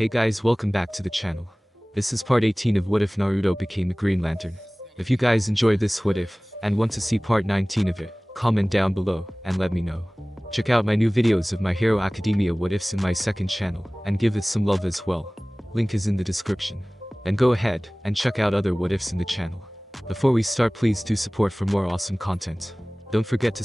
Hey guys welcome back to the channel. This is part 18 of What If Naruto Became a Green Lantern. If you guys enjoy this What If, and want to see part 19 of it, comment down below, and let me know. Check out my new videos of My Hero Academia What Ifs in my second channel, and give it some love as well. Link is in the description. And go ahead, and check out other What Ifs in the channel. Before we start please do support for more awesome content. Don't forget to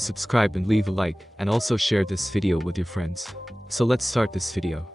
subscribe and leave a like, and also share this video with your friends. So let's start this video.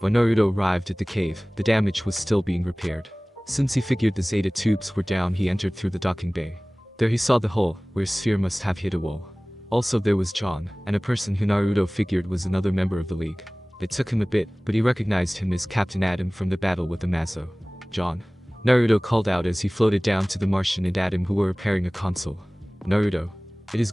When Naruto arrived at the cave, the damage was still being repaired. Since he figured the Zeta tubes were down he entered through the docking bay. There he saw the hole, where Sphere must have hit a wall. Also there was John, and a person who Naruto figured was another member of the league. It took him a bit, but he recognized him as Captain Atom from the battle with the Amazo. John. Naruto called out as he floated down to the Martian and Adam who were repairing a console. Naruto, it is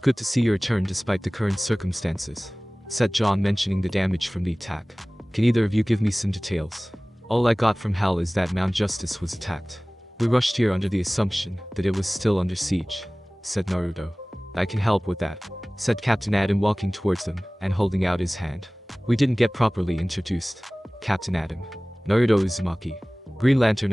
good to see your return despite the current circumstances, said John mentioning the damage from the attack. Can either of you give me some details? All I got from Hal is that Mount Justice was attacked. We rushed here under the assumption that it was still under siege, said Naruto. I can help with that, said Captain Atom walking towards them and holding out his hand. We didn't get properly introduced. Captain Atom. Naruto Uzumaki. Green Lantern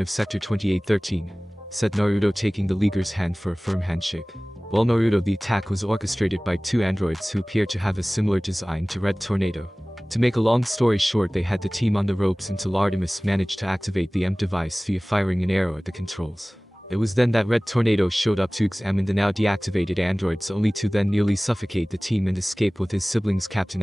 of Sector 2813, said Naruto taking the Leaguer's hand for a firm handshake. While Naruto the attack was orchestrated by two androids who appear to have a similar design to Red Tornado. To make a long story short they had the team on the ropes until Artemis managed to activate the M device via firing an arrow at the controls. It was then that Red Tornado showed up to examine the now deactivated androids only to then nearly suffocate the team and escape with his siblings Captain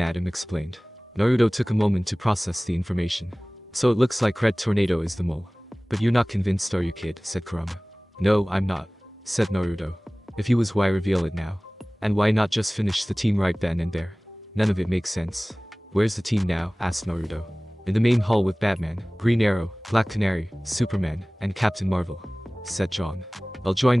Atom explained. Naruto took a moment to process the information. So it looks like Red Tornado is the mole. But you're not convinced are you kid, said Kurama. No, I'm not, said Naruto. If he was why reveal it now? And why not just finish the team right then and there? None of it makes sense. Where's the team now? asked Naruto. In the main hall with Batman, Green Arrow, Black Canary, Superman, and Captain Marvel, said John. I'll join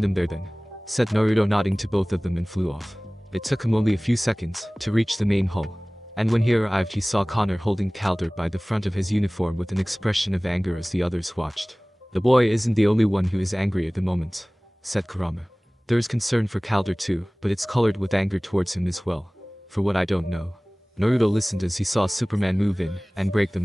them there then, said Naruto nodding to both of them and flew off. It took him only a few seconds to reach the main hall. And when he arrived he saw Connor holding Kaldur by the front of his uniform with an expression of anger as the others watched. The boy isn't the only one who is angry at the moment, said Kurama. There is concern for Kaldur too, but it's colored with anger towards him as well. For what I don't know. Naruto listened as he saw Superman move in and break them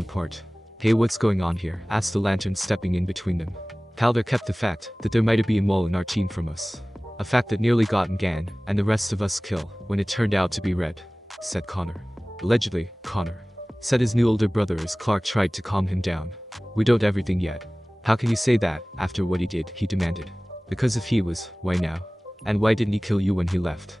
apart. Hey what's going on here? asked the lantern stepping in between them. Kaldur kept the fact that there might be a mole in our team from us. A fact that nearly got Gan and the rest of us kill when it turned out to be Red, said Connor. Allegedly, Connor, said his new older brother as Clark tried to calm him down. We don't everything yet. How can you say that, after what he did, he demanded. Because if he was, why now? And why didn't he kill you when he left?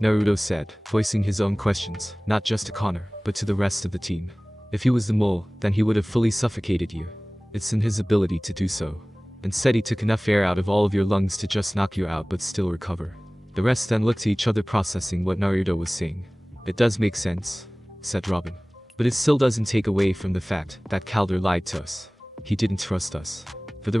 Naruto said, voicing his own questions, not just to Connor, but to the rest of the team. If he was the mole, then he would have fully suffocated you. It's in his ability to do so. Instead he took enough air out of all of your lungs to just knock you out but still recover. The rest then looked to each other processing what Naruto was saying. It does make sense, said Robin. But it still doesn't take away from the fact that Kaldur lied to us. He didn't trust us. For the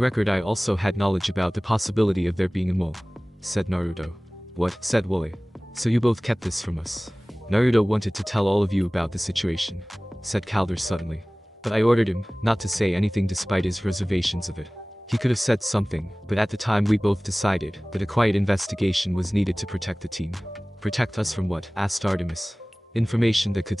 record I also had knowledge about the possibility of there being a mole said Naruto. What? said Wally. So you both kept this from us. Naruto wanted to tell all of you about the situation, said Kaldur suddenly. But I ordered him not to say anything despite his reservations of it. He could have said something, but at the time we both decided that a quiet investigation was needed to protect the team. Protect us from what? asked Artemis. Information that could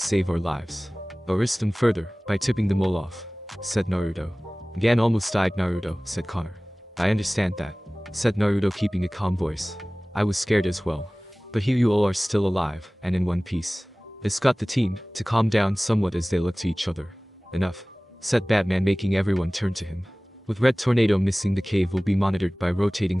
save our lives. Or risk them further, by tipping the mole off, said Naruto. Gan almost died Naruto, said Connor. I understand that said Naruto keeping a calm voice. I was scared as well. But here you all are still alive, and in one piece. This got the team to calm down somewhat as they looked to each other. Enough, said Batman making everyone turn to him. With Red Tornado missing the cave will be monitored by rotating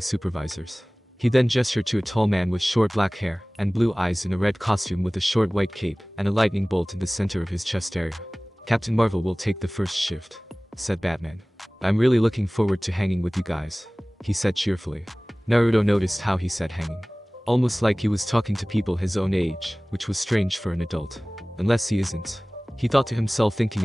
supervisors. He then gestured to a tall man with short black hair and blue eyes in a red costume with a short white cape and a lightning bolt in the center of his chest area. Captain Marvel will take the first shift, said Batman. I'm really looking forward to hanging with you guys he said cheerfully. Naruto noticed how he said hanging. Almost like he was talking to people his own age, which was strange for an adult. Unless he isn't. He thought to himself thinking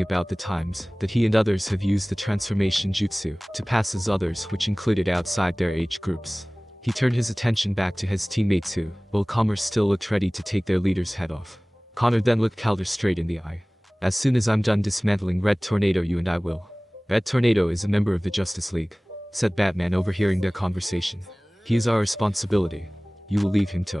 about the times that he and others have used the transformation jutsu to pass as others which included outside their age groups. He turned his attention back to his teammates who, while Connor still looked ready to take their leader's head off. Connor then looked Calder straight in the eye. As soon as I'm done dismantling Red Tornado you and I will. Red Tornado is a member of the Justice League said Batman overhearing their conversation. He is our responsibility. You will leave him to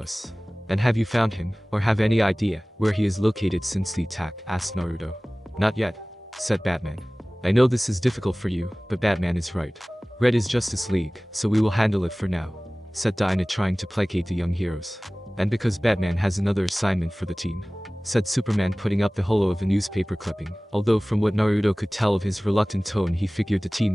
us. And have you found him, or have any idea, where he is located since the attack, asked Naruto. Not yet, said Batman. I know this is difficult for you, but Batman is right. Red is Justice League, so we will handle it for now, said Dinah trying to placate the young heroes. And because Batman has another assignment for the team, said Superman putting up the holo of a newspaper clipping, although from what Naruto could tell of his reluctant tone he figured the team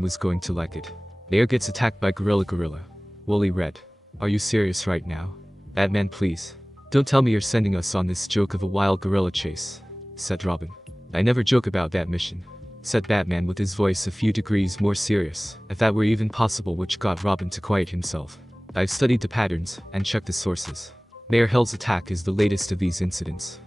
was going to like it. Air gets attacked by Gorilla Gorilla. Wally Red. Are you serious right now? Batman please. Don't tell me you're sending us on this joke of a wild gorilla chase, said Robin. I never joke about that mission, said Batman with his voice a few degrees more serious, if that were even possible which got Robin to quiet himself. I've studied the patterns and checked the sources. Mayor Hell's attack is the latest of these incidents.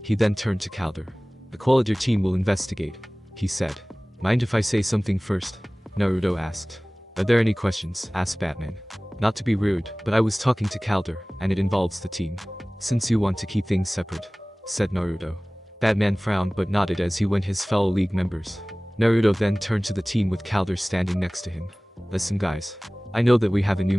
He then turned to Kaldur. The Qualitor team will investigate, he said. Mind if I say something first? Naruto asked. Are there any questions? asked Batman. Not to be rude, but I was talking to Kaldur, and it involves the team. Since you want to keep things separate, said Naruto. Batman frowned but nodded as he went his fellow league members. Naruto then turned to the team with Kaldur standing next to him. Listen guys. I know that we have a new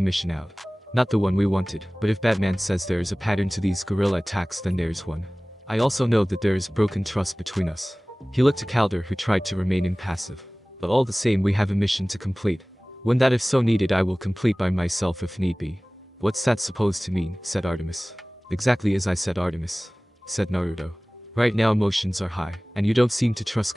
mission out. Not the one we wanted, but if Batman says there is a pattern to these guerrilla attacks then there's one. I also know that there is broken trust between us. He looked to Kaldur who tried to remain impassive. But all the same we have a mission to complete. When that if so needed I will complete by myself if need be. What's that supposed to mean, said Artemis. Exactly as I said Artemis. Said Naruto. Right now emotions are high, and you don't seem to trust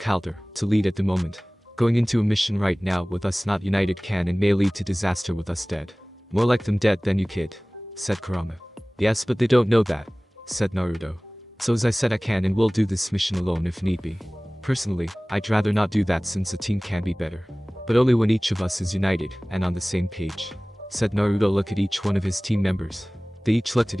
Kaldur to lead at the moment. Going into a mission right now with us not united can and may lead to disaster with us dead. More like them dead than you kid, said Kurama. Yes but they don't know that, said Naruto. So as I said I can and will do this mission alone if need be. Personally, I'd rather not do that since a team can be better. But only when each of us is united and on the same page. Said Naruto look at each one of his team members. They each looked at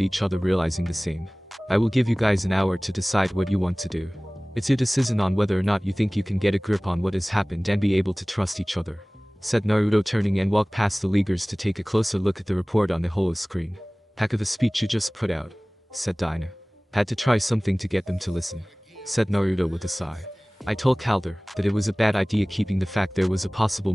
each other realizing the same. I will give you guys an hour to decide what you want to do. It's your decision on whether or not you think you can get a grip on what has happened and be able to trust each other. Said Naruto turning and walked past the leaguers to take a closer look at the report on the holo screen. Heck of a speech you just put out. Said Dinah. Had to try something to get them to listen. Said Naruto with a sigh. I told Kaldur that it was a bad idea keeping the fact there was a possible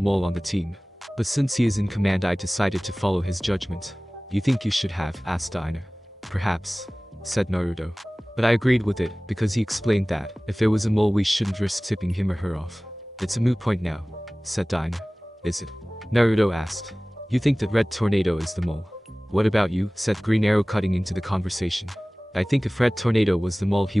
mole on the team. But since he is in command I decided to follow his judgment. You think you should have, asked Dinah. Perhaps said Naruto. But I agreed with it, because he explained that, if there was a mole we shouldn't risk tipping him or her off. It's a moot point now, said Dinah. Is it? Naruto asked. You think that Red Tornado is the mole? What about you, said Green Arrow cutting into the conversation. I think if Red Tornado was the mole he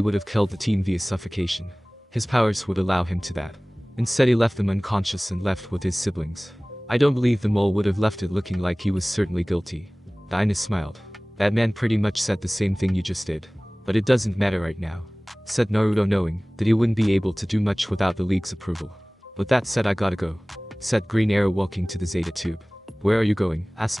would have killed the team via suffocation. His powers would allow him to that. Instead he left them unconscious and left with his siblings. I don't believe the mole would have left it looking like he was certainly guilty. Dinah smiled. That man pretty much said the same thing you just did. But it doesn't matter right now. Said Naruto knowing that he wouldn't be able to do much without the league's approval. But that said I gotta go. Said Green Arrow walking to the Zeta tube. Where are you going? asked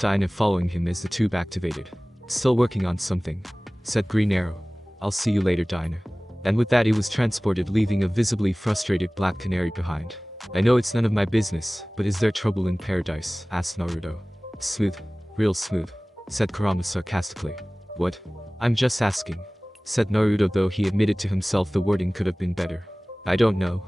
Dinah following him as the tube activated. Still working on something. Said Green Arrow. I'll see you later Dinah. And with that he was transported leaving a visibly frustrated Black Canary behind. I know it's none of my business, but is there trouble in paradise? asked Naruto. Smooth. Real smooth said Kurama sarcastically. What? I'm just asking. Said Naruto though he admitted to himself the wording could have been better. I don't know.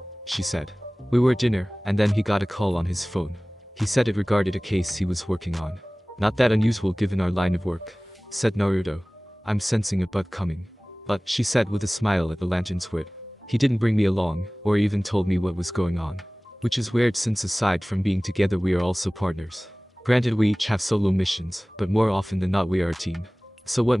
She said. We were at dinner, and then he got a call on his phone. He said it regarded a case he was working on. Not that unusual given our line of work. Said Naruto. I'm sensing a butt coming. But, she said with a smile at the lantern's wit. He didn't bring me along, or even told me what was going on. Which is weird since aside from being together we are also partners. Granted we each have solo missions, but more often than not we are a team. So what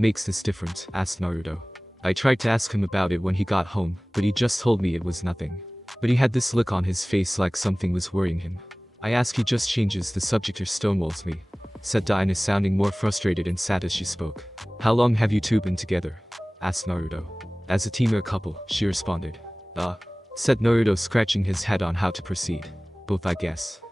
makes this different? asked Naruto. I tried to ask him about it when he got home, but he just told me it was nothing. But he had this look on his face like something was worrying him. I ask he just changes the subject or stonewalls me. Said Dinah sounding more frustrated and sad as she spoke. How long have you two been together? Asked Naruto. As a team couple, she responded. Uh, said Naruto scratching his head on how to proceed. Both I guess.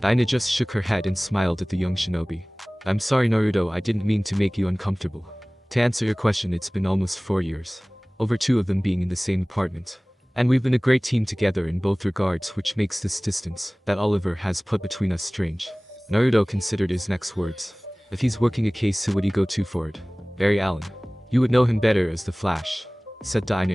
Dinah just shook her head and smiled at the young shinobi. I'm sorry Naruto I didn't mean to make you uncomfortable. To answer your question it's been almost 4 years. Over two of them being in the same apartment. And we've been a great team together in both regards which makes this distance that Oliver has put between us strange. Naruto considered his next words. If he's working a case who would he go to for it? Barry Allen. You would know him better as the Flash. Said Dinah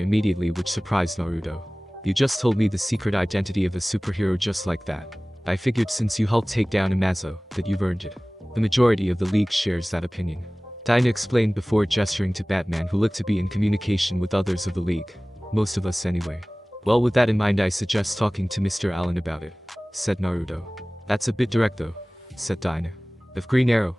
immediately which surprised Naruto. You just told me the secret identity of a superhero just like that. I figured since you helped take down Amazo, that you've earned it. The majority of the league shares that opinion. Dinah explained before gesturing to Batman who looked to be in communication with others of the league. Most of us anyway. Well with that in mind I suggest talking to Mr. Allen about it. said Naruto. That's a bit direct though, said Dinah. If Green Arrow,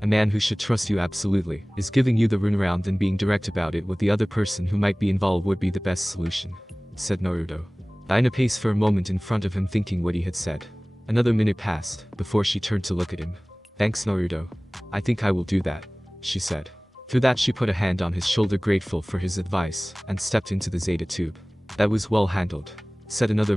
a man who should trust you absolutely, is giving you the runaround and being direct about it with the other person who might be involved would be the best solution, said Naruto. Dinah paced for a moment in front of him thinking what he had said. Another minute passed, before she turned to look at him. Thanks Naruto. I think I will do that, she said. Through that she put a hand on his shoulder grateful for his advice, and stepped into the Zeta tube. That was well handled, said another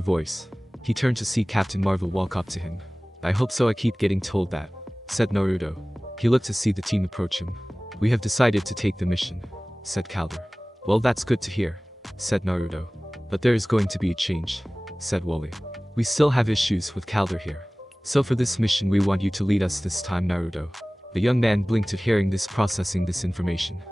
voice. He turned to see Captain Marvel walk up to him. I hope so I keep getting told that, said Naruto. He looked to see the team approach him. We have decided to take the mission, said Kaldur. Well that's good to hear, said Naruto. But there is going to be a change, said Wally. We still have issues with Kaldur here. So for this mission we want you to lead us this time Naruto. The young man blinked at hearing this processing this information.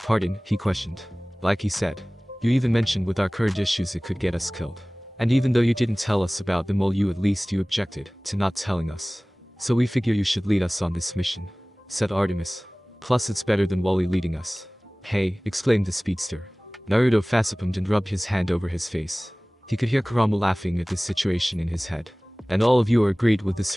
Pardon, he questioned. Like he said. You even mentioned with our current issues it could get us killed. And even though you didn't tell us about them all you at least you objected to not telling us. So we figure you should lead us on this mission, said Artemis. Plus it's better than Wally leading us. Hey, exclaimed the speedster. Naruto facepalmed and rubbed his hand over his face. He could hear Kurama laughing at this situation in his head. And all of you are agreed with this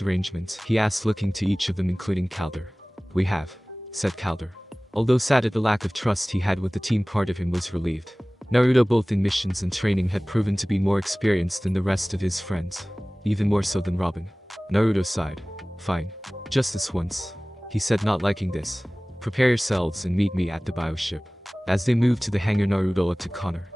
arrangement, he asked looking to each of them including Kaldur. We have, said Kaldur. Although sad at the lack of trust he had with the team part of him was relieved. Naruto both in missions and training had proven to be more experienced than the rest of his friends. Even more so than Robin. Naruto sighed. Fine. Just this once. He said not liking this. Prepare yourselves and meet me at the bioship. As they moved to the hangar Naruto looked at Connor.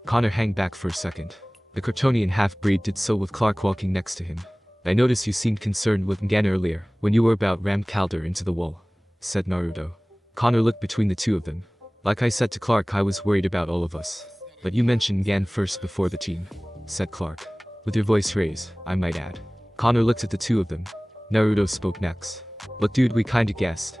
Connor hang back for a second. The Kryptonian half-breed did so with Clark walking next to him. I noticed you seemed concerned with M'gann earlier, when you were about ram Kaldur into the wall. Said Naruto. Connor looked between the two of them. Like I said to Clark I was worried about all of us. But you mentioned M'gann first before the team. Said Clark. With your voice raised, I might add. Connor looked at the two of them, Naruto spoke next. But dude we kinda guessed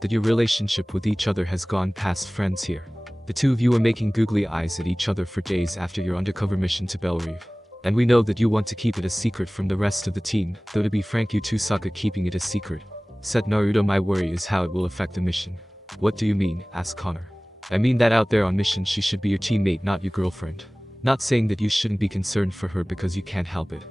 that your relationship with each other has gone past friends here. The two of you were making googly eyes at each other for days after your undercover mission to Belle Reve. And we know that you want to keep it a secret from the rest of the team, though to be frank you two suck at keeping it a secret. Said Naruto my worry is how it will affect the mission. What do you mean? asked Connor. I mean that out there on mission she should be your teammate not your girlfriend. Not saying that you shouldn't be concerned for her because you can't help it.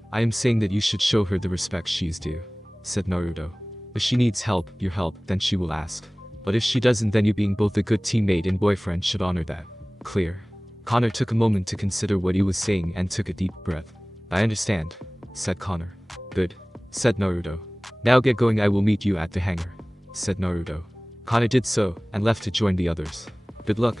I am saying that you should show her the respect she is due said Naruto. If she needs help, your help, then she will ask. But if she doesn't then you being both a good teammate and boyfriend should honor that. Clear. Connor took a moment to consider what he was saying and took a deep breath. I understand, said Connor. Good, said Naruto. Now get going I will meet you at the hangar, said Naruto. Connor did so, and left to join the others. Good luck,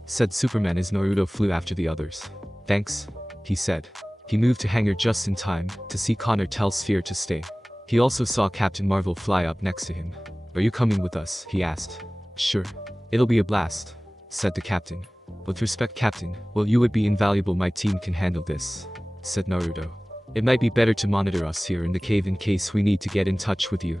said Superman as Naruto flew after the others. Thanks, he said. He moved to hangar just in time to see Connor tell Sphere to stay. He also saw Captain Marvel fly up next to him. Are you coming with us? he asked. Sure. It'll be a blast, said the captain. With respect captain, well you would be invaluable my team can handle this, said Naruto. It might be better to monitor us here in the cave in case we need to get in touch with you,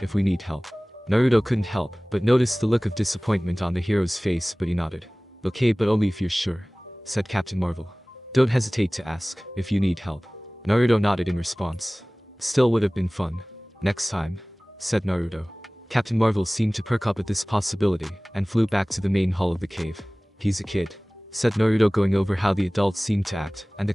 if we need help. Naruto couldn't help, but noticed the look of disappointment on the hero's face but he nodded. Okay but only if you're sure, said Captain Marvel. Don't hesitate to ask, if you need help. Naruto nodded in response. Still would have been fun. Next time, said Naruto. Captain Marvel seemed to perk up at this possibility, and flew back to the main hall of the cave. He's a kid, said Naruto going over how the adults seemed to act, and the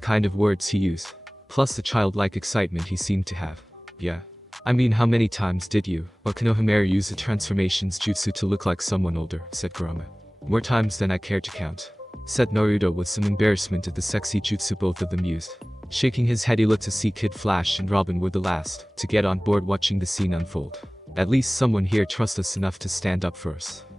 kind of words he used. Plus the childlike excitement he seemed to have. Yeah. I mean how many times did you, or Konohamaru use a transformations jutsu to look like someone older, said Kurama. More times than I care to count. Said Naruto with some embarrassment at the sexy jutsu both of them used. Shaking his head he looked to see Kid Flash and Robin were the last to get on board watching the scene unfold. At least someone here trusts us enough to stand up for us,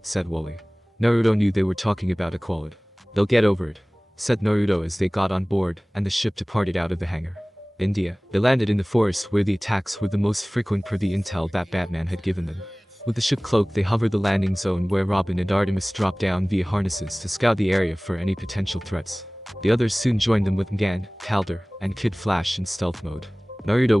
said Wally. Naruto knew they were talking about equality. They'll get over it, said Naruto as they got on board and the ship departed out of the hangar. India. They landed in the forest where the attacks were the most frequent per the intel that Batman had given them. With the ship cloak they hovered the landing zone where Robin and Artemis dropped down via harnesses to scout the area for any potential threats. The others soon joined them with M'gann, Kaldur, and Kid Flash in stealth mode. Naruto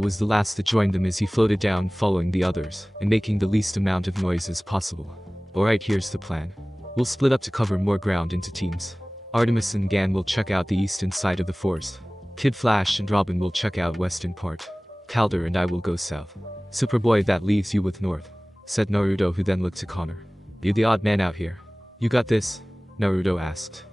was the last to join them as he floated down following the others, and making the least amount of noise as possible. Alright here's the plan. We'll split up to cover more ground into teams. Artemis and Gan will check out the eastern side of the forest. Kid Flash and Robin will check out western part. Kaldur and I will go south. Superboy that leaves you with north. Said Naruto who then looked to Connor. You the odd man out here. You got this? Naruto asked.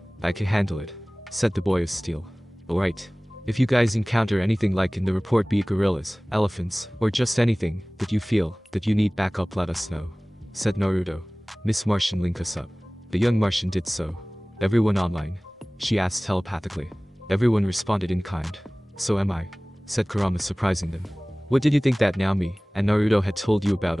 I can handle it said the boy of steel. Alright. If you guys encounter anything like in the report be gorillas, elephants, or just anything that you feel that you need backup let us know. Said Naruto. Miss Martian link us up. The young Martian did so. Everyone online? She asked telepathically. Everyone responded in kind. So am I. Said Kurama surprising them. What did you think that Naomi and Naruto had told you about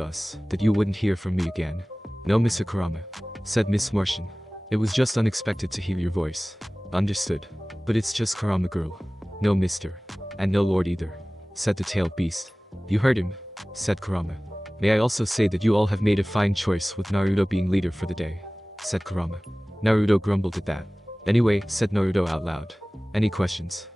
us, that you wouldn't hear from me again? No Mr. Kurama. Said Miss Martian. It was just unexpected to hear your voice. Understood. But it's just Kurama girl. No mister. And no lord either. Said the tailed beast. You heard him. Said Kurama. May I also say that you all have made a fine choice with Naruto being leader for the day. Said Kurama. Naruto grumbled at that. Anyway, said Naruto out loud. Any questions?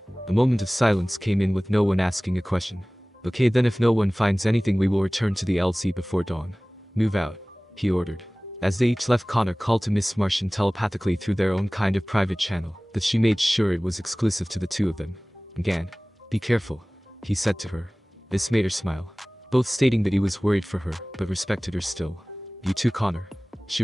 A moment of silence came in with no one asking a question. Okay then if no one finds anything we will return to the LC before dawn. Move out. He ordered. As they each left Connor called to Miss Martian telepathically through their own kind of private channel, that she made sure it was exclusive to the two of them. Gan, Be careful. He said to her. This made her smile. Both stating that he was worried for her, but respected her still. You too Connor. She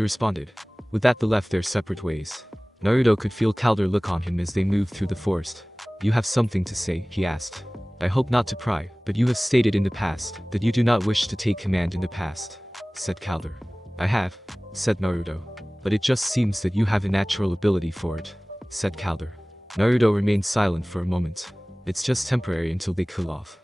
responded. With that they left their separate ways. Naruto could feel Kaldur look on him as they moved through the forest. You have something to say, he asked. I hope not to pry, but you have stated in the past that you do not wish to take command in the past, said Kaldur. I have, said Naruto. But it just seems that you have a natural ability for it, said Kaldur. Naruto remained silent for a moment. It's just temporary until they cool off.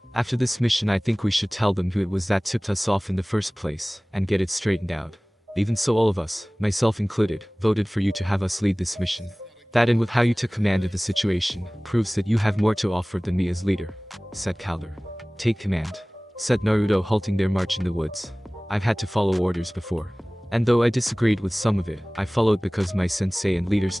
After this mission I think we should tell them who it was that tipped us off in the first place, and get it straightened out. Even so all of us, myself included, voted for you to have us lead this mission. That and with how you took command of the situation, proves that you have more to offer than me as leader, said Kaldur. Take command, said Naruto halting their march in the woods. I've had to follow orders before. And though I disagreed with some of it, I followed because my sensei and leaders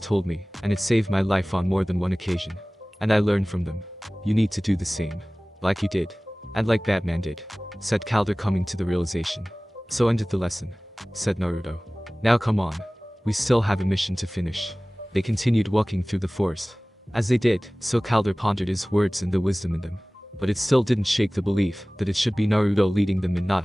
told me, and it saved my life on more than one occasion. And I learned from them. You need to do the same. Like you did. And like Batman did. Said Kaldur coming to the realization. So ended the lesson. Said Naruto. Now come on. We still have a mission to finish. They continued walking through the forest. As they did, so Kaldur pondered his words and the wisdom in them. But it still didn't shake the belief that it should be Naruto leading them and not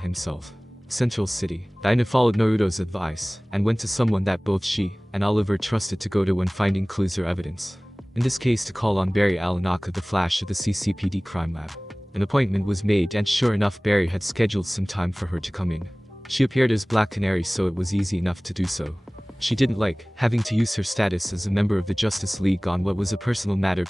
himself. Central City. Dinah followed Naruto's advice and went to someone that both she and Oliver trusted to go to when finding clues or evidence. In this case to call on Barry Allen aka the Flash at the CCPD crime lab. An appointment was made and sure enough Barry had scheduled some time for her to come in. She appeared as Black Canary so it was easy enough to do so. She didn't like having to use her status as a member of the Justice League on what was a personal matter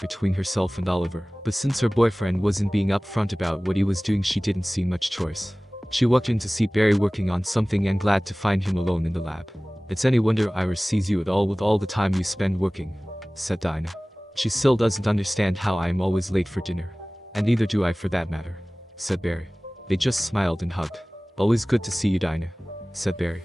between herself and Oliver, but since her boyfriend wasn't being upfront about what he was doing she didn't see much choice. She walked in to see Barry working on something and glad to find him alone in the lab. It's any wonder Iris sees you at all with all the time you spend working, said Dinah. She still doesn't understand how I am always late for dinner. And neither do I for that matter, said Barry. They just smiled and hugged. Always good to see you Dinah, said Barry.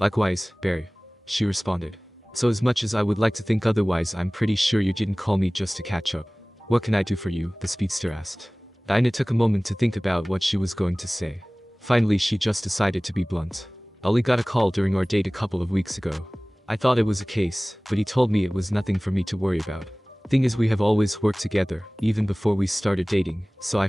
Likewise, Barry she responded. So as much as I would like to think otherwise I'm pretty sure you didn't call me just to catch up. What can I do for you, the speedster asked. Dinah took a moment to think about what she was going to say. Finally she just decided to be blunt. Ollie got a call during our date a couple of weeks ago. I thought it was a case, but he told me it was nothing for me to worry about. Thing is we have always worked together, even before we started dating, so I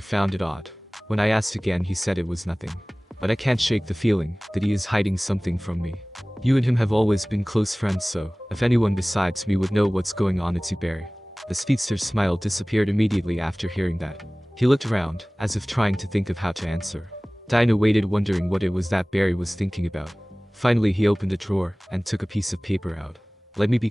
found it odd. When I asked again he said it was nothing. But I can't shake the feeling that he is hiding something from me. You and him have always been close friends so, if anyone besides me would know what's going on it's you Barry. The speedster's smile disappeared immediately after hearing that. He looked around, as if trying to think of how to answer. Dinah waited wondering what it was that Barry was thinking about. Finally he opened a drawer, and took a piece of paper out. Let me be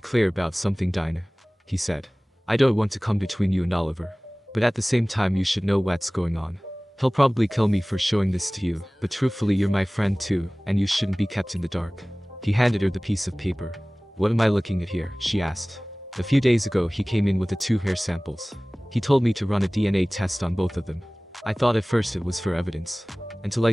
clear about something Dinah. He said. I don't want to come between you and Oliver. But at the same time you should know what's going on. He'll probably kill me for showing this to you, but truthfully you're my friend too, and you shouldn't be kept in the dark. He handed her the piece of paper. What am I looking at here? she asked. A few days ago he came in with the two hair samples. He told me to run a DNA test on both of them. I thought at first it was for evidence. Until I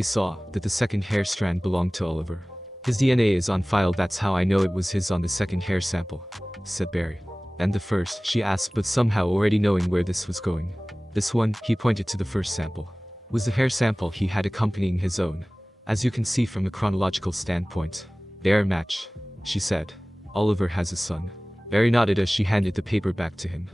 saw that the second hair strand belonged to Oliver. His DNA is on file that's how I know it was his on the second hair sample. Said Barry. And the first, she asked but somehow already knowing where this was going. This one, he pointed to the first sample. Was the hair sample he had accompanying his own. As you can see from a chronological standpoint. they are a match, she said. Oliver has a son. Barry nodded as she handed the paper back to him.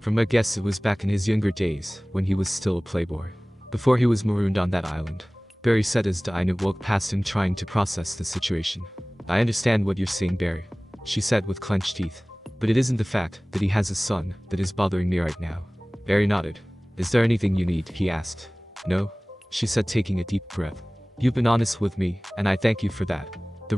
From my guess it was back in his younger days, when he was still a playboy. Before he was marooned on that island. Barry said as Dinah walked past him trying to process the situation. I understand what you're saying Barry. She said with clenched teeth. But it isn't the fact that he has a son that is bothering me right now. Barry nodded. Is there anything you need? He asked. No? She said taking a deep breath. You've been honest with me, and I thank you for that. The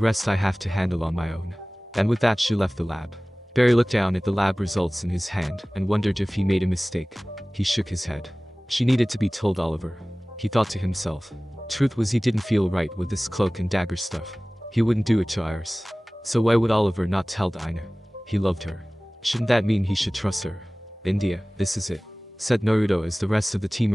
rest I have to handle on my own. And with that she left the lab. Barry looked down at the lab results in his hand and wondered if he made a mistake. He shook his head. She needed to be told Oliver. He thought to himself. Truth was he didn't feel right with this cloak and dagger stuff. He wouldn't do it to Iris. So why would Oliver not tell Dinah? He loved her. Shouldn't that mean he should trust her? India, this is it. Said Naruto as the rest of the team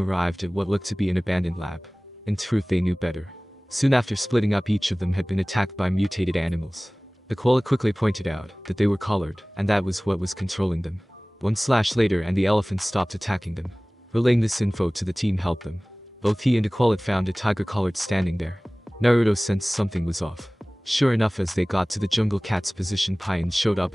arrived at what looked to be an abandoned lab. In truth they knew better. Soon after splitting up each of them had been attacked by mutated animals. The koala quickly pointed out that they were collared, and that was what was controlling them. One slash later and the elephants stopped attacking them. Relaying this info to the team helped them. Both he and Aqualad found a tiger collared standing there. Naruto sensed something was off. Sure enough as they got to the jungle cat's position Pine showed up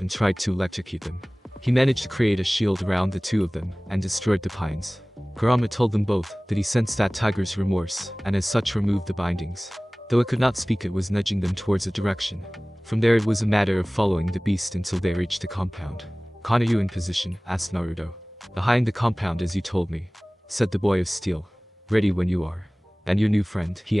and tried to electrocute them. He managed to create a shield around the two of them and destroyed the pines. Kurama told them both that he sensed that tiger's remorse and as such removed the bindings. Though it could not speak it was nudging them towards a direction. From there it was a matter of following the beast until they reached the compound. Kana you in position? asked Naruto. Behind the compound as you told me. Said the boy of steel. Ready when you are. And your new friend? he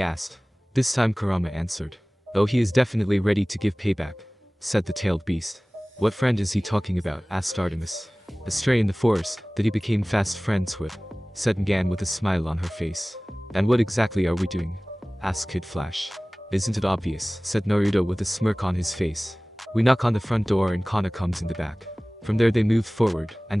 asked. This time Kurama answered. Oh he is definitely ready to give payback. Said the tailed beast. What friend is he talking about? asked Artemis. A stray in the forest that he became fast friends with said M'gann with a smile on her face. And what exactly are we doing? asked Kid Flash. Isn't it obvious, said Naruto with a smirk on his face. We knock on the front door and Kana comes in the back. From there they moved forward and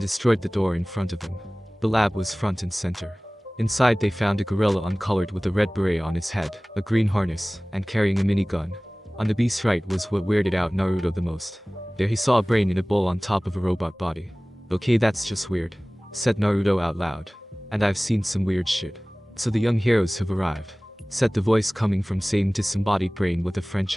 destroyed the door in front of them. The lab was front and center. Inside they found a gorilla uncolored with a red beret on his head, a green harness, and carrying a minigun. On the beast's right was what weirded out Naruto the most. There he saw a brain in a bowl on top of a robot body. Okay that's just weird. Said Naruto out loud. And I've seen some weird shit. So the young heroes have arrived. Said the voice coming from same disembodied brain with a French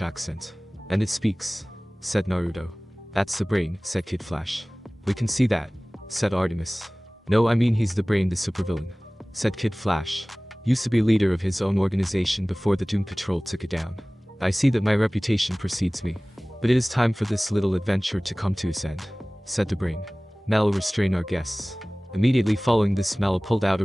accent. And it speaks. Said Naruto. That's the brain, said Kid Flash. We can see that. Said Artemis. No I mean he's the brain the supervillain. Said Kid Flash. Used to be leader of his own organization before the Doom Patrol took it down. I see that my reputation precedes me. But it is time for this little adventure to come to its end. Said the brain. Mal restrain our guests. Immediately following this Mal pulled out a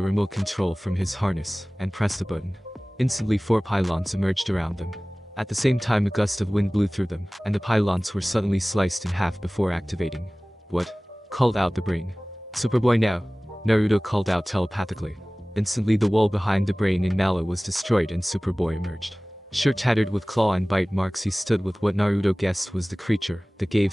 remote control from his harness and pressed the button. Instantly four pylons emerged around them. At the same time a gust of wind blew through them, and the pylons were suddenly sliced in half before activating. What? Called out the brain. Superboy now. Naruto called out telepathically. Instantly the wall behind the brain in Mallah was destroyed and Superboy emerged. Shirt tattered with claw and bite marks he stood with what Naruto guessed was the creature that gave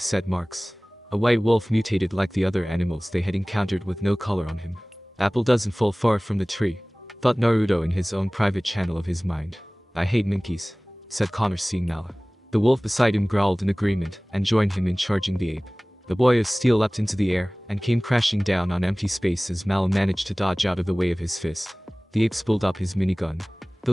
said marks. A white wolf mutated like the other animals they had encountered with no color on him. Apple doesn't fall far from the tree. Thought Naruto in his own private channel of his mind. I hate monkeys. Said Connor seeing Nala. The wolf beside him growled in agreement and joined him in charging the ape. The boy of steel leapt into the air and came crashing down on empty space as Mal managed to dodge out of the way of his fist. The ape pulled up his minigun. Though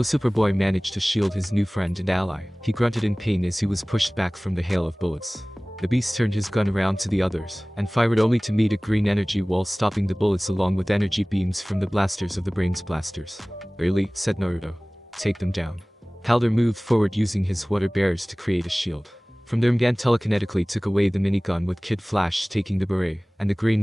Superboy managed to shield his new friend and ally, he grunted in pain as he was pushed back from the hail of bullets. The beast turned his gun around to the others, and fired only to meet a green energy wall stopping the bullets along with energy beams from the blasters of the brain's blasters. Really, said Naruto. Take them down. Kaldur moved forward using his water bearers to create a shield. From there M'gann telekinetically took away the minigun with Kid Flash taking the beret, and the green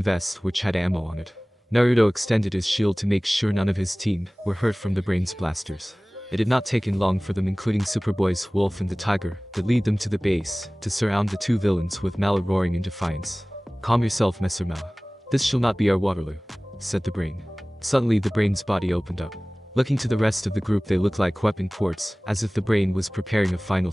vest which had ammo on it. Naruto extended his shield to make sure none of his team were hurt from the brain's blasters. It had not taken long for them including Superboy's Wolf and the Tiger that lead them to the base to surround the two villains with Mallah roaring in defiance. Calm yourself Monsieur Mallah. This shall not be our Waterloo, said the brain. Suddenly the brain's body opened up. Looking to the rest of the group they looked like weapon ports, as if the brain was preparing a final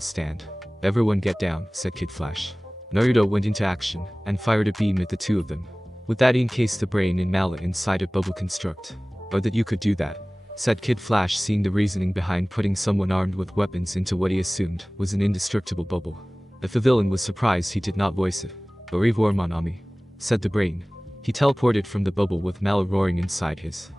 stand. Everyone get down, said Kid Flash. Naruto went into action, and fired a beam at the two of them. With that he encased the brain and mallet inside a bubble construct. Or that you could do that, said Kid Flash seeing the reasoning behind putting someone armed with weapons into what he assumed was an indestructible bubble. If the villain was surprised he did not voice it. Arrivor Manami. Said the brain. He teleported from the bubble with Mal roaring inside his.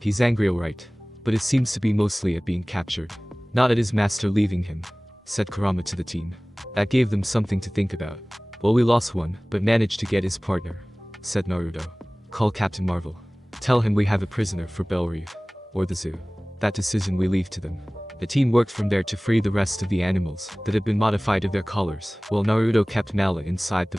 He's angry alright. But it seems to be mostly at being captured. Not at his master leaving him. Said Kurama to the team. That gave them something to think about. Well we lost one, but managed to get his partner. Said Naruto. Call Captain Marvel. Tell him we have a prisoner for Belle Reve or the zoo. That decision we leave to them. The team worked from there to free the rest of the animals that had been modified of their collars, while Naruto kept Mallah inside the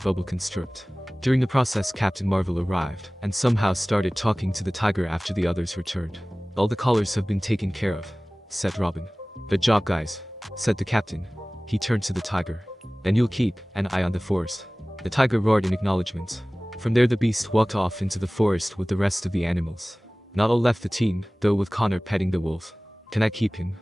bubble construct. During the process Captain Marvel arrived, and somehow started talking to the tiger after the others returned. All the collars have been taken care of, said Robin. Good job guys, said the captain. He turned to the tiger. Then you'll keep an eye on the forest. The tiger roared in acknowledgement. From there the beast walked off into the forest with the rest of the animals. Not all left the team, though with Connor petting the wolf. Can I keep him?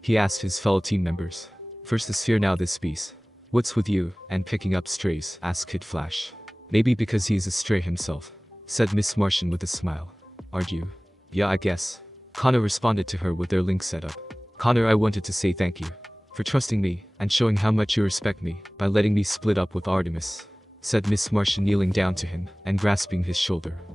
He asked his fellow team members. First the sphere now this beast. What's with you, and picking up strays, asked Kid Flash. Maybe because he's a stray himself, said Miss Martian with a smile. Aren't you? Yeah I guess. Connor responded to her with their link set up. Connor I wanted to say thank you. For trusting me, and showing how much you respect me, by letting me split up with Artemis. Said Miss Martian kneeling down to him, and grasping his shoulder.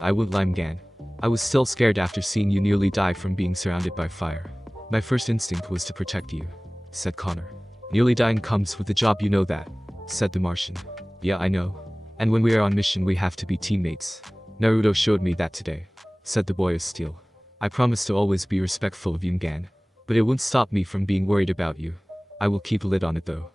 I lie Gan. I was still scared after seeing you nearly die from being surrounded by fire. My first instinct was to protect you. Said Connor. Nearly dying comes with the job you know that. Said the Martian. Yeah I know. And when we are on mission we have to be teammates. Naruto showed me that today. Said the boy of steel. I promise to always be respectful of Yungan. But it won't stop me from being worried about you. I will keep a lid on it though.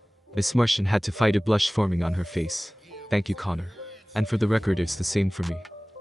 Miss Martian had to fight a blush forming on her face. Thank you Connor. And for the record it's the same for me.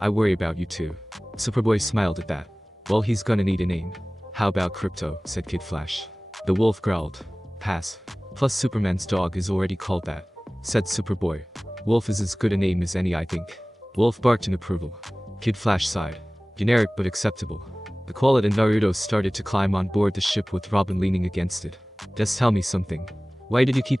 I worry about you too. Superboy smiled at that. Well he's gonna need a name. How about Krypto, said Kid Flash. The wolf growled. Pass. Plus Superman's dog is already called that. Said Superboy. Wolf is as good a name as any I think. Wolf barked in approval. Kid Flash sighed. Generic but acceptable. The Aqualad and Naruto started to climb on board the ship with Robin leaning against it. Just tell me something. Why did you keep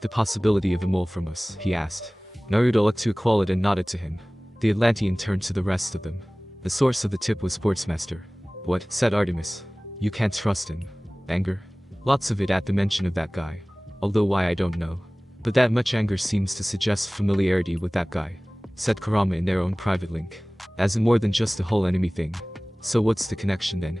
the possibility of a mole from us? he asked. Naruto looked to Aqualad and nodded to him. The Atlantean turned to the rest of them. The source of the tip was Sportsmaster. What? said Artemis. You can't trust him. Anger? Lots of it at the mention of that guy. Although why I don't know. But that much anger seems to suggest familiarity with that guy, said Kurama in their own private link. As in more than just the whole enemy thing. So what's the connection then,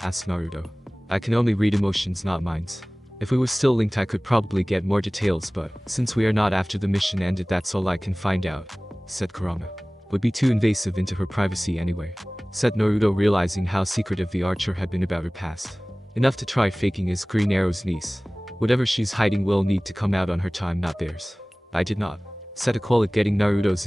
asked Naruto. I can only read emotions not minds. If we were still linked I could probably get more details but, since we are not after the mission ended that's all I can find out, said Kurama. Would be too invasive into her privacy anyway, said Naruto realizing how secretive the archer had been about her past. Enough to try faking his Green Arrow's niece. Whatever she's hiding will need to come out on her time not theirs. I did not. Said Aqualad getting Naruto's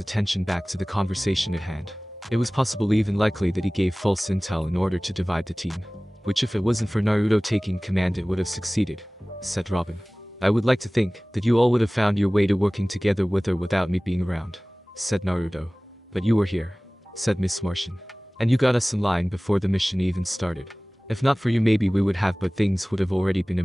attention back to the conversation at hand. It was possible even likely that he gave false intel in order to divide the team. Which if it wasn't for Naruto taking command it would have succeeded. Said Robin. I would like to think that you all would have found your way to working together with or without me being around. Said Naruto. But you were here. Said Miss Martian. And you got us in line before the mission even started. If not for you maybe we would have but things would have already been a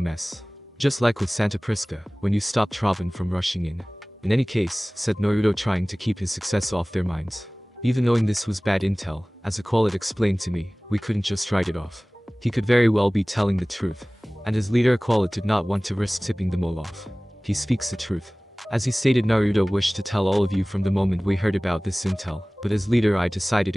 mess. Just like with Santa Prisca, when you stopped Robin from rushing in. In any case, said Naruto trying to keep his success off their minds. Even knowing this was bad intel, as Aqualad explained to me, we couldn't just write it off. He could very well be telling the truth. And his leader Aqualad did not want to risk tipping them all off. He speaks the truth. As he stated Naruto wished to tell all of you from the moment we heard about this intel, but as leader I decided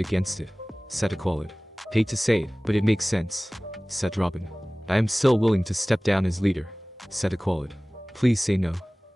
against it. Said Aqualad. Hate to say it, but it makes sense. Said Robin. I am still willing to step down as leader said Aqualad. Please say no,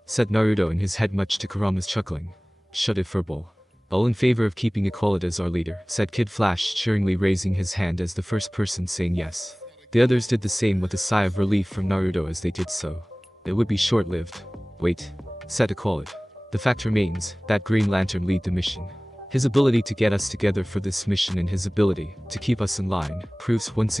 said Naruto in his head much to Kurama's chuckling. Shut it furball. All in favor of keeping Aqualad as our leader, said Kid Flash cheeringly raising his hand as the first person saying yes. The others did the same with a sigh of relief from Naruto as they did so. It would be short-lived. Wait, said Aqualad. The fact remains, that Green Lantern lead the mission. His ability to get us together for this mission and his ability to keep us in line proves once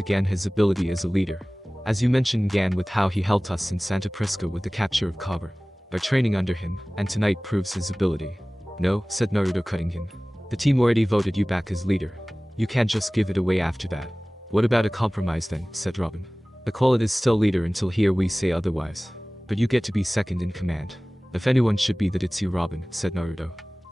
again his ability as a leader. As you mentioned Gan with how he helped us in Santa Prisca with the capture of Kobra. By training under him, and tonight proves his ability. No, said Naruto cutting him. The team already voted you back as leader. You can't just give it away after that. What about a compromise then, said Robin. The Aqualad is still leader until here we say otherwise. But you get to be second in command. If anyone should be that it's you Robin, said Naruto.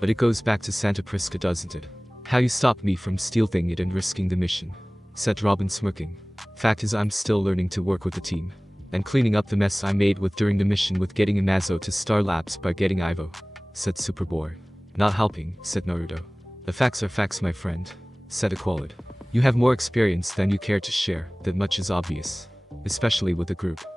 But it goes back to Santa Prisca doesn't it? How you stopped me from stealing it and risking the mission. Said Robin smirking. Fact is I'm still learning to work with the team. And cleaning up the mess I made with during the mission with getting Amazo to Star Labs by getting Ivo. Said Superboy. Not helping, said Naruto. The facts are facts my friend. Said Aqualad. You have more experience than you care to share, that much is obvious. Especially with the group.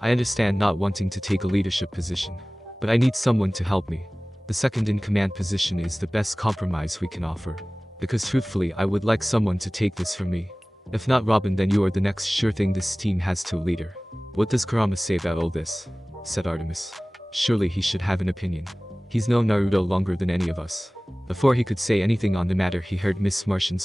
I understand not wanting to take a leadership position. But I need someone to help me. The second in command position is the best compromise we can offer. Because truthfully I would like someone to take this from me. If not Robin then you are the next sure thing this team has to a leader. What does Kurama say about all this? Said Artemis. Surely he should have an opinion. He's known Naruto longer than any of us. Before he could say anything on the matter he heard Miss Martian's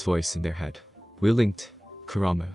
voice in their head. We linked. Kurama.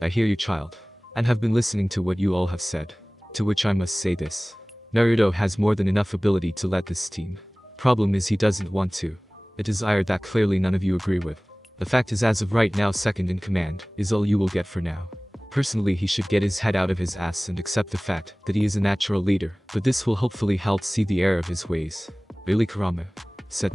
I hear you child. And have been listening to what you all have said. To which I must say this. Naruto has more than enough ability to let this team. Problem is he doesn't want to. A desire that clearly none of you agree with. The fact is as of right now second in command, is all you will get for now. Personally he should get his head out of his ass and accept the fact that he is a natural leader, but this will hopefully help see the error of his ways. Really Kurama? said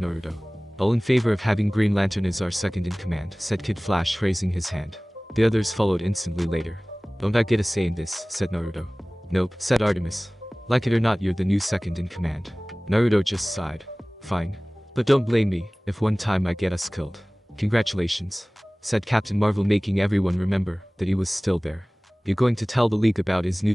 Naruto. All in favor of having Green Lantern as our second in command, said Kid Flash raising his hand. The others followed instantly later. Don't I get a say in this, said Naruto. Nope, said Artemis. Like it or not you're the new second in command. Naruto just sighed. Fine. But don't blame me, if one time I get us killed. Congratulations. Said Captain Marvel making everyone remember that he was still there. You're going to tell the League about his new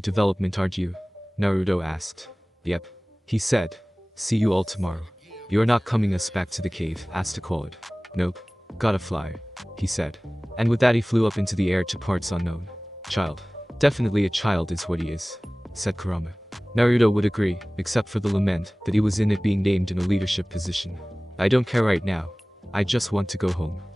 development aren't you? Naruto asked. Yep. He said. See you all tomorrow. You're not coming us back to the cave, asked Aqualad. Nope. Gotta fly. He said. And with that he flew up into the air to parts unknown. Child. Definitely a child is what he is. Said Kurama. Naruto would agree, except for the lament that he was in it being named in a leadership position. I don't care right now. I just want to go home.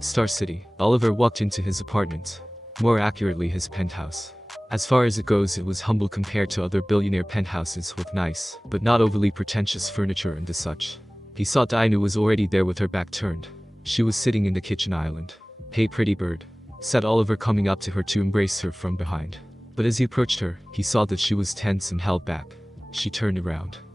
Star City. Oliver walked into his apartment. More accurately his penthouse. As far as it goes it was humble compared to other billionaire penthouses with nice, but not overly pretentious furniture and the such. He saw Dinah was already there with her back turned. She was sitting in the kitchen island. Hey pretty bird. Said Oliver coming up to her to embrace her from behind. But as he approached her, he saw that she was tense and held back. She turned around.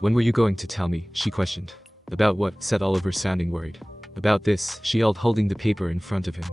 When were you going to tell me? She questioned. About what? said Oliver sounding worried. About this, she yelled holding the paper in front of him.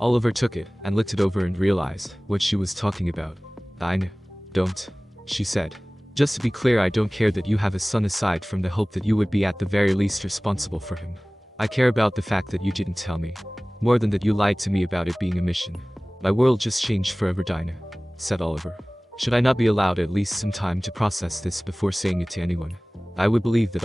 Oliver took it and looked it over and realized what she was talking about. I don't. She said. Just to be clear I don't care that you have a son aside from the hope that you would be at the very least responsible for him. I care about the fact that you didn't tell me. More than that you lied to me about it being a mission. My world just changed forever Dinah. Said Oliver. Should I not be allowed at least some time to process this before saying it to anyone? I would believe that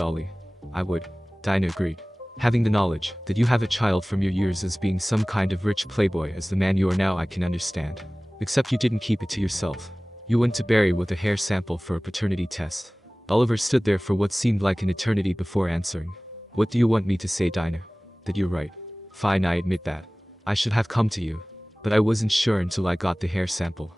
Ollie. I would. Dinah agreed. Having the knowledge that you have a child from your years as being some kind of rich playboy as the man you are now I can understand. Except you didn't keep it to yourself. You went to Barry with a hair sample for a paternity test. Oliver stood there for what seemed like an eternity before answering. What do you want me to say Dinah? That you're right. Fine I admit that. I should have come to you. But I wasn't sure until I got the hair sample.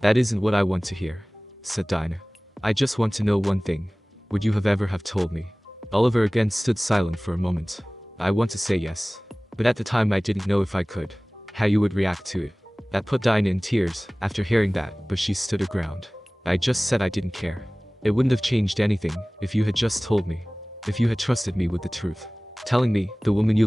That isn't what I want to hear. Said Dinah. I just want to know one thing. Would you have ever have told me? Oliver again stood silent for a moment. I want to say yes. But at the time I didn't know if I could. How you would react to it. That put Dinah in tears, after hearing that, but she stood her ground. I just said I didn't care. It wouldn't have changed anything, if you had just told me. If you had trusted me with the truth. Telling me, the woman you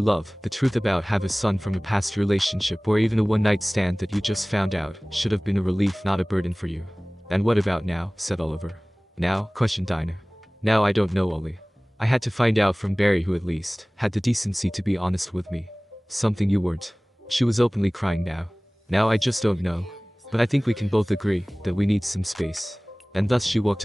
love, the truth about have a son from a past relationship or even a one-night stand that you just found out, should have been a relief not a burden for you. And what about now, said Oliver. Now, questioned Dinah. Now I don't know Ollie. I had to find out from Barry who at least, had the decency to be honest with me. Something you weren't. She was openly crying now. Now I just don't know. But I think we can both agree that we need some space. And thus she walked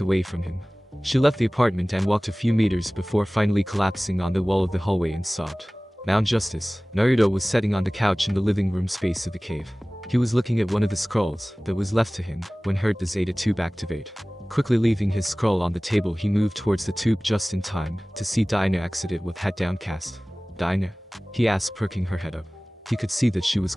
away from him. She left the apartment and walked a few meters before finally collapsing on the wall of the hallway and sobbed. Mount Justice, Naruto was sitting on the couch in the living room space of the cave. He was looking at one of the scrolls that was left to him when heard the Zeta tube activate. Quickly leaving his scroll on the table he moved towards the tube just in time to see Dinah exit it with head downcast. Dinah? He asked perking her head up. He could see that she was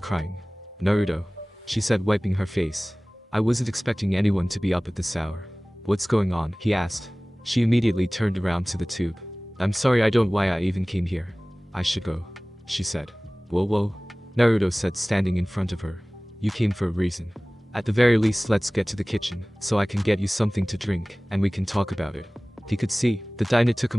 crying. Naruto. She said wiping her face. I wasn't expecting anyone to be up at this hour. What's going on? He asked. She immediately turned around to the tube. I'm sorry I don't why I even came here. I should go. She said. Whoa whoa. Naruto said standing in front of her. You came for a reason. At the very least let's get to the kitchen, so I can get you something to drink, and we can talk about it. He could see the Dinah took a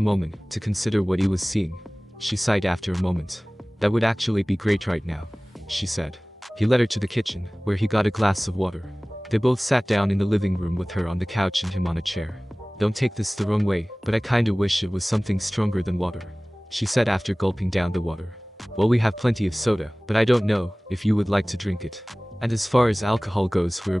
moment to consider what he was seeing. She sighed after a moment. That would actually be great right now. She said. He led her to the kitchen, where he got a glass of water. They both sat down in the living room with her on the couch and him on a chair. Don't take this the wrong way, but I kinda wish it was something stronger than water. She said after gulping down the water. Well we have plenty of soda, but I don't know if you would like to drink it. And as far as alcohol goes we're a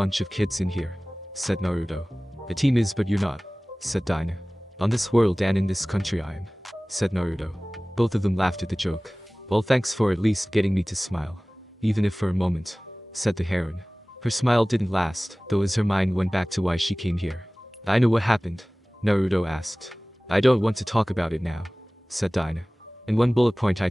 bunch of kids in here. Said Naruto. The team is but you're not. Said Dinah. On this world and in this country I am. Said Naruto. Both of them laughed at the joke. Well thanks for at least getting me to smile even if for a moment, said the heron. Her smile didn't last, though as her mind went back to why she came here. I know what happened, Naruto asked. I don't want to talk about it now, said Dinah. In one bullet point I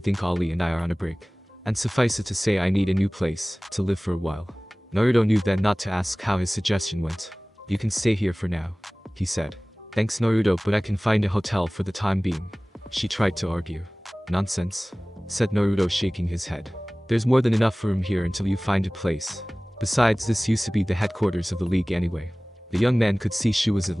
think Ollie and I are on a break. And suffice it to say I need a new place to live for a while. Naruto knew then not to ask how his suggestion went. You can stay here for now, he said. Thanks Naruto but I can find a hotel for the time being. She tried to argue. Nonsense, said Naruto shaking his head. There's more than enough room here until you find a place. Besides this used to be the headquarters of the league anyway. The young man could see she was at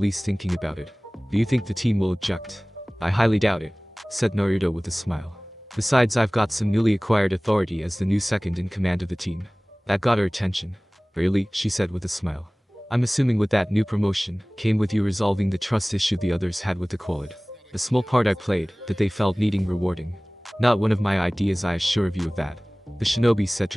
least thinking about it. Do you think the team will object? I highly doubt it, said Naruto with a smile. Besides I've got some newly acquired authority as the new second in command of the team. That got her attention. Really, she said with a smile. I'm assuming with that new promotion, came with you resolving the trust issue the others had with the quad. The small part I played, that they felt needing rewarding. Not one of my ideas I assure you of that. The shinobi said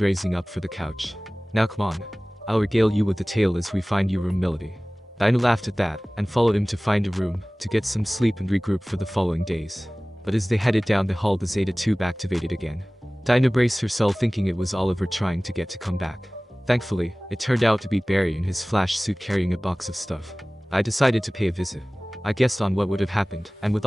raising up for the couch. Now come on. I'll regale you with the tale as we find your room Melody. Dinah laughed at that, and followed him to find a room, to get some sleep and regroup for the following days. But as they headed down the hall the Zeta tube activated again. Dinah braced herself thinking it was Oliver trying to get to come back. Thankfully, it turned out to be Barry in his flash suit carrying a box of stuff. I decided to pay a visit. I guessed on what would have happened, and with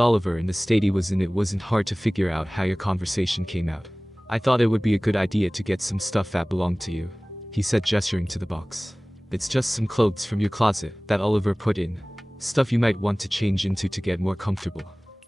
Oliver in the state he was in it wasn't hard to figure out how your conversation came out. I thought it would be a good idea to get some stuff that belonged to you. He said gesturing to the box. It's just some clothes from your closet that Oliver put in. Stuff you might want to change into to get more comfortable.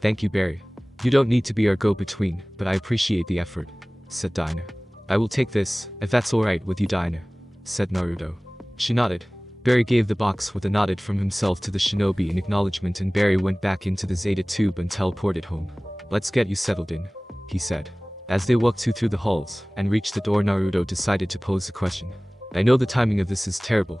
Thank you Barry. You don't need to be our go-between, but I appreciate the effort, said Dinah. I will take this, if that's alright with you Dinah, said Naruto. She nodded. Barry gave the box with a nodded from himself to the shinobi in acknowledgement and Barry went back into the Zeta tube and teleported home. Let's get you settled in, he said. As they walked through the halls and reached the door Naruto decided to pose a question. I know the timing of this is terrible,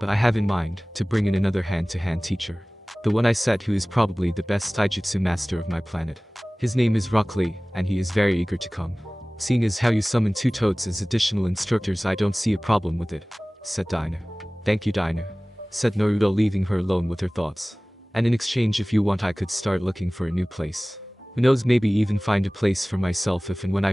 but I have in mind to bring in another hand-to-hand -hand teacher. The one I said who is probably the best taijutsu master of my planet. His name is Rock Lee, and he is very eager to come. Seeing as how you summon two toads as additional instructors I don't see a problem with it, said Dinah. Thank you Dinah, said Naruto leaving her alone with her thoughts. And in exchange if you want I could start looking for a new place. Who knows maybe even find a place for myself if and when I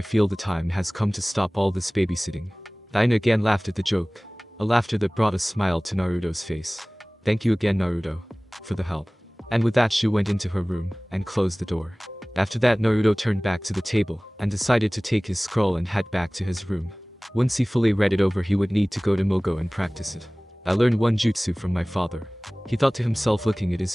feel the time has come to stop all this babysitting. Dinah again laughed at the joke, a laughter that brought a smile to Naruto's face. Thank you again Naruto, for the help. And with that she went into her room, and closed the door. After that Naruto turned back to the table, and decided to take his scroll and head back to his room. Once he fully read it over he would need to go to Mogo and practice it. I learned one jutsu from my father. He thought to himself looking at his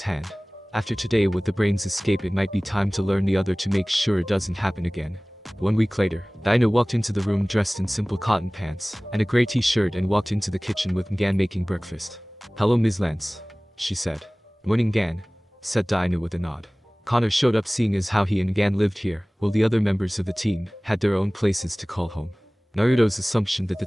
hand. After today with the brain's escape it might be time to learn the other to make sure it doesn't happen again. One week later, Dinah walked into the room dressed in simple cotton pants and a grey t-shirt and walked into the kitchen with M'gann making breakfast. Hello Ms. Lance, she said. Morning M'gann, said Dinah with a nod. Connor showed up seeing as how he and Gan lived here, while the other members of the team had their own places to call home. Naruto's assumption that the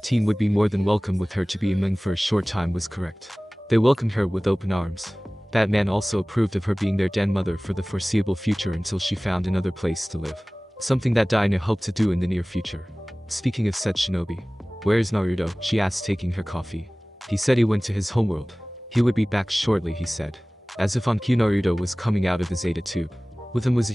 team would be more than welcome with her to be among for a short time was correct. They welcomed her with open arms. Batman also approved of her being their den mother for the foreseeable future until she found another place to live. Something that Dinah hoped to do in the near future. Speaking of said shinobi. Where is Naruto? She asked taking her coffee. He said he went to his homeworld. He would be back shortly he said. As if on cue Naruto was coming out of his Zeta tube. With him was a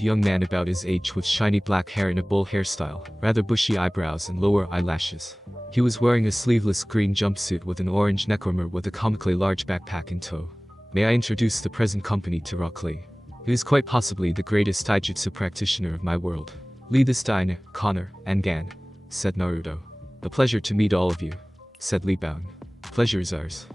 young man about his age with shiny black hair and a bowl hairstyle, rather bushy eyebrows and lower eyelashes. He was wearing a sleeveless green jumpsuit with an orange neckwarmer with a comically large backpack in tow. May I introduce the present company to Rock Lee? He is quite possibly the greatest taijutsu practitioner of my world. Lead this Dinah, Connor, and Gan, said Naruto. A pleasure to meet all of you, said Li Baon. Pleasure is ours,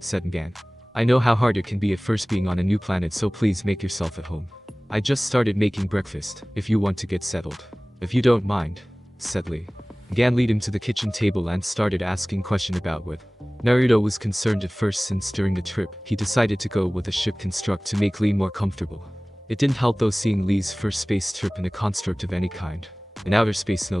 said Gan. I know how hard it can be at first being on a new planet so please make yourself at home. I just started making breakfast, if you want to get settled. If you don't mind, said Lee. Gan lead him to the kitchen table and started asking question about what. Naruto was concerned at first since during the trip, he decided to go with a ship construct to make Lee more comfortable. It didn't help though seeing Lee's first space trip in a construct of any kind. In outer space no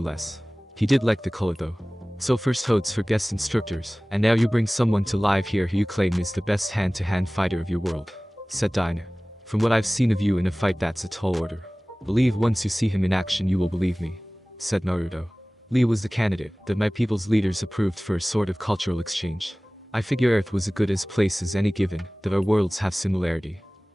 less. He did like the color though. So first hodes for guest instructors, and now you bring someone to live here who you claim is the best hand-to-hand -hand fighter of your world. Said Dinah. From what I've seen of you in a fight that's a tall order. Believe once you see him in action you will believe me. Said Naruto. Lee was the candidate that my people's leaders approved for a sort of cultural exchange. I figure Earth was as good as place as any given, that our worlds have similarity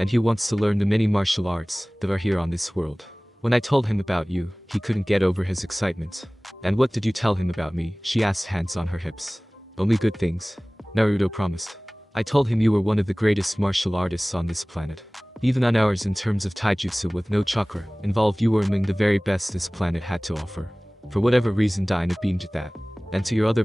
and he wants to learn the many martial arts that are here on this world. When I told him about you, he couldn't get over his excitement. And what did you tell him about me? She asked hands on her hips. Only good things. Naruto promised. I told him you were one of the greatest martial artists on this planet. Even on ours in terms of taijutsu with no chakra, involved you were among the very best this planet had to offer. For whatever reason Dinah beamed at that. And to your other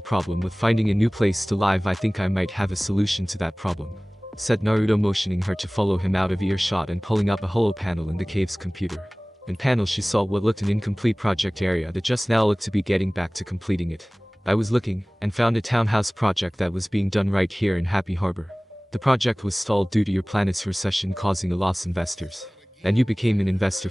problem with finding a new place to live I think I might have a solution to that problem. Said Naruto motioning her to follow him out of earshot and pulling up a holo panel in the cave's computer. In panel she saw what looked an incomplete project area that just now looked to be getting back to completing it. I was looking, and found a townhouse project that was being done right here in Happy Harbor. The project was stalled due to your planet's recession causing a loss investors. And you became an investor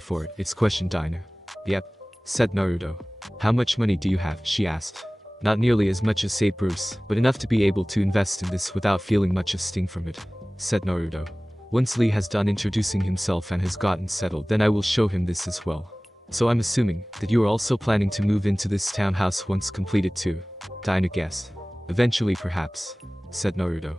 for it, it's question Dinah. Yep. Said Naruto. How much money do you have, she asked. Not nearly as much as say Bruce, but enough to be able to invest in this without feeling much of sting from it. Said Naruto. Once Lee has done introducing himself and has gotten settled then I will show him this as well. So I'm assuming that you are also planning to move into this townhouse once completed too. Dinah guessed. Eventually perhaps. Said Naruto.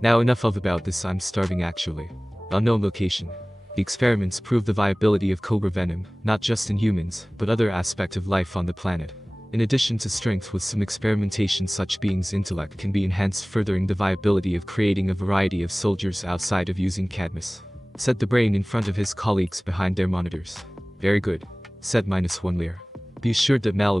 Now enough of about this I'm starving actually. Unknown location. The experiments prove the viability of Kobra venom, not just in humans, but other aspects of life on the planet. In addition to strength with some experimentation such beings' intellect can be enhanced furthering the viability of creating a variety of soldiers outside of using Cadmus. Said the brain in front of his colleagues behind their monitors. Very good. Said minus one leer. Be assured that Mallah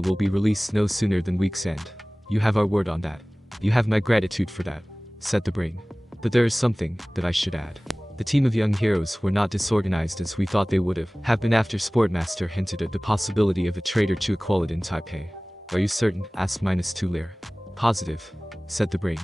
will be released no sooner than week's end. You have our word on that. You have my gratitude for that said the brain. But there is something that I should add. The team of young heroes were not disorganized as we thought they would have, have been after Sportsmaster hinted at the possibility of a traitor to equality in Taipei. Are you certain? asked Minus Two Lear. Positive, said the brain.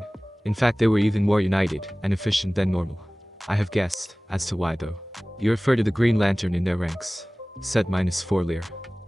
In fact they were even more united and efficient than normal. I have guessed, as to why though. You refer to the Green Lantern in their ranks, said Minus Four Lear.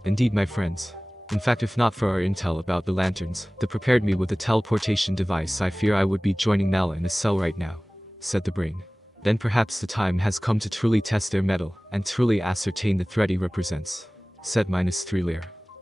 Indeed my friends, in fact if not for our intel about the lanterns, that prepared me with a teleportation device I fear I would be joining Mallah in a cell right now. Said the brain. Then perhaps the time has come to truly test their mettle, and truly ascertain the threat he represents. Said minus 3 Lear.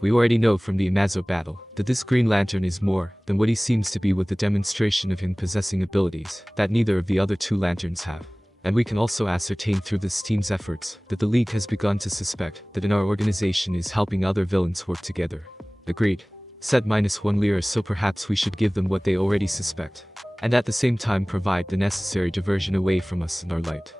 We already know from the Amazo battle, that this Green Lantern is more than what he seems to be with the demonstration of him possessing abilities that neither of the other two lanterns have. And we can also ascertain through this team's efforts that the League has begun to suspect that in our organization is helping other villains work together. Agreed. Said minus one lira so perhaps we should give them what they already suspect. And at the same time provide the necessary diversion away from us and our light.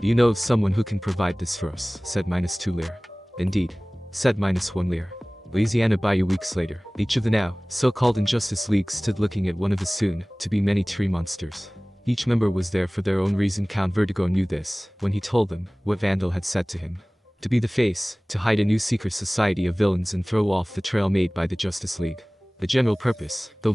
Do you know of someone who can provide this for us? Said minus two lira. Indeed. Said minus one lira. Louisiana Bayou weeks later, each of the now, so-called Injustice League stood looking at one of the soon, to be many tree monsters. Each member was there for their own reason Count Vertigo knew this, when he told them what Vandal had said to him. To be the face, to hide a new secret society of villains and throw off the trail made by the Justice League. The general purpose, though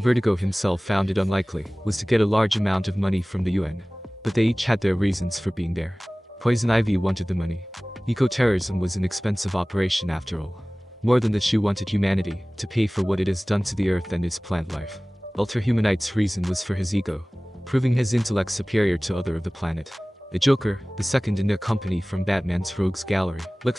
Vertigo himself found it unlikely, was to get a large amount of money from the UN. But they each had their reasons for being there. Poison Ivy wanted the money. Eco-terrorism was an expensive operation after all. More than that she wanted humanity, to pay for what it has done to the earth and its plant life. Ultrahumanite's reason was for his ego, proving his intellect superior to other of the planet. The Joker, the second in their company from Batman's Rogues Gallery, looked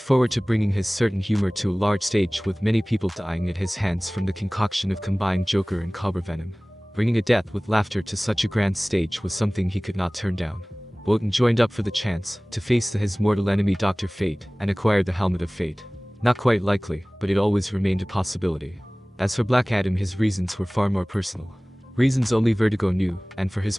forward to bringing his certain humor to a large stage with many people dying at his hands from the concoction of combined Joker and Kobra Venom. Bringing a death with laughter to such a grand stage was something he could not turn down. Wotan joined up for the chance to face his mortal enemy Dr. Fate and acquire the Helmet of Fate. Not quite likely, but it always remained a possibility. As for Black Adam his reasons were far more personal. Reasons only Vertigo knew, and for his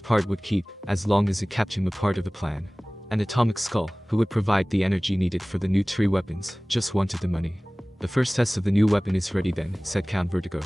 part would keep, as long as it kept him a part of the plan. An atomic skull, who would provide the energy needed for the new tree weapons, just wanted the money. The first test of the new weapon is ready then, said Count Vertigo.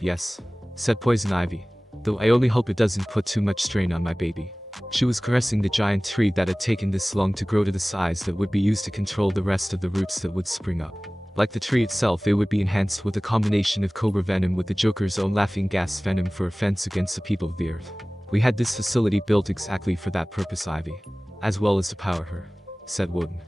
Yes. Said Poison Ivy. Though I only hope it doesn't put too much strain on my baby. She was caressing the giant tree that had taken this long to grow to the size that would be used to control the rest of the roots that would spring up. Like the tree itself it would be enhanced with a combination of Kobra venom with the Joker's own laughing gas venom for offense against the people of the earth. We had this facility built exactly for that purpose Ivy. As well as to power her. Said Wotan.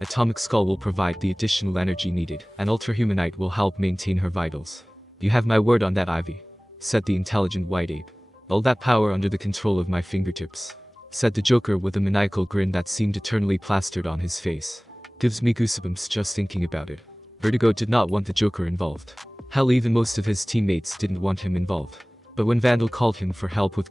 Atomic Skull will provide the additional energy needed, and Ultrahumanite will help maintain her vitals. You have my word on that Ivy. Said the intelligent white ape. All that power under the control of my fingertips. Said the Joker with a maniacal grin that seemed eternally plastered on his face. Gives me goosebumps just thinking about it. Vertigo did not want the Joker involved. Hell even most of his teammates didn't want him involved. But when Vandal called him for help with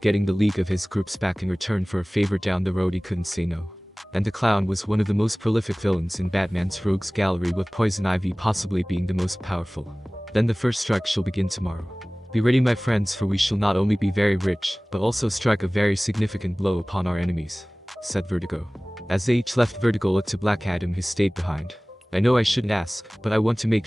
getting the league of his groups back in return for a favor down the road he couldn't say no. And the Clown was one of the most prolific villains in Batman's Rogues Gallery with Poison Ivy possibly being the most powerful. Then the first strike shall begin tomorrow. Be ready my friends for we shall not only be very rich, but also strike a very significant blow upon our enemies. Said Vertigo. As they each left Vertigo looked to Black Adam who stayed behind. I know I shouldn't ask, but I want to make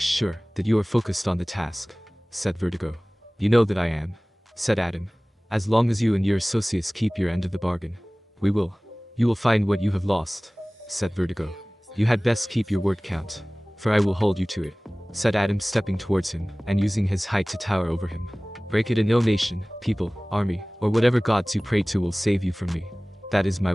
sure that you are focused on the task, said Vertigo. You know that I am, said Adam. As long as you and your associates keep your end of the bargain. We will. You will find what you have lost, said Vertigo. You had best keep your word count, for I will hold you to it, said Adam stepping towards him and using his height to tower over him. Break it and no nation, people, army, or whatever gods you pray to will save you from me. That is my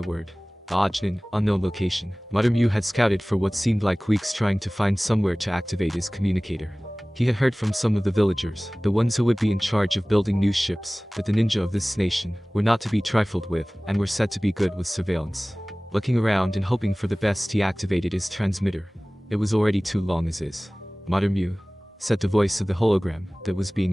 word. Ajnan, unknown location. Muttermew had scouted for what seemed like weeks trying to find somewhere to activate his communicator. He had heard from some of the villagers, the ones who would be in charge of building new ships, that the ninja of this nation were not to be trifled with and were said to be good with surveillance. Looking around and hoping for the best he activated his transmitter. It was already too long as is. Muttermew, said the voice of the hologram that was being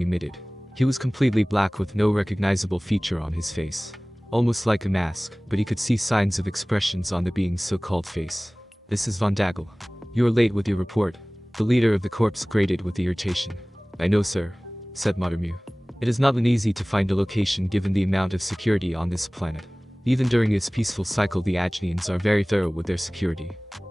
emitted. He was completely black with no recognizable feature on his face almost like a mask, but he could see signs of expressions on the being's so-called face. This is Von Dagel. You are late with your report. The leader of the corps grated with irritation. I know sir, said Muttermew. It is not an easy to find a location given the amount of security on this planet. Even during its peaceful cycle the Ajnians are very thorough with their security.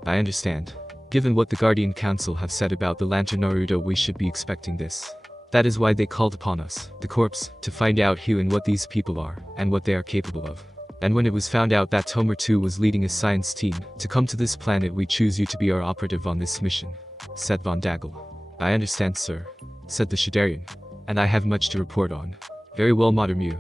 I understand. Given what the Guardian Council have said about the Lantern Naruto we should be expecting this. That is why they called upon us, the corpse, to find out who and what these people are, and what they are capable of. And when it was found out that Tomar-Tu was leading a science team to come to this planet we choose you to be our operative on this mission, said Von Dagel. I understand sir, said the Shadarian. And I have much to report on. Very well Muttermew.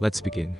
Let's begin.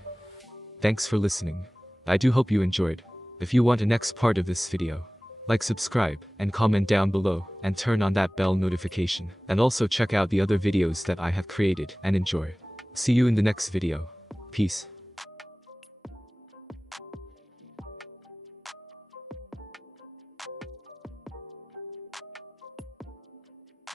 Thanks for listening. I do hope you enjoyed. If you want a next part of this video, like subscribe, and comment down below, and turn on that bell notification. And also check out the other videos that I have created and enjoy. See you in the next video. Peace.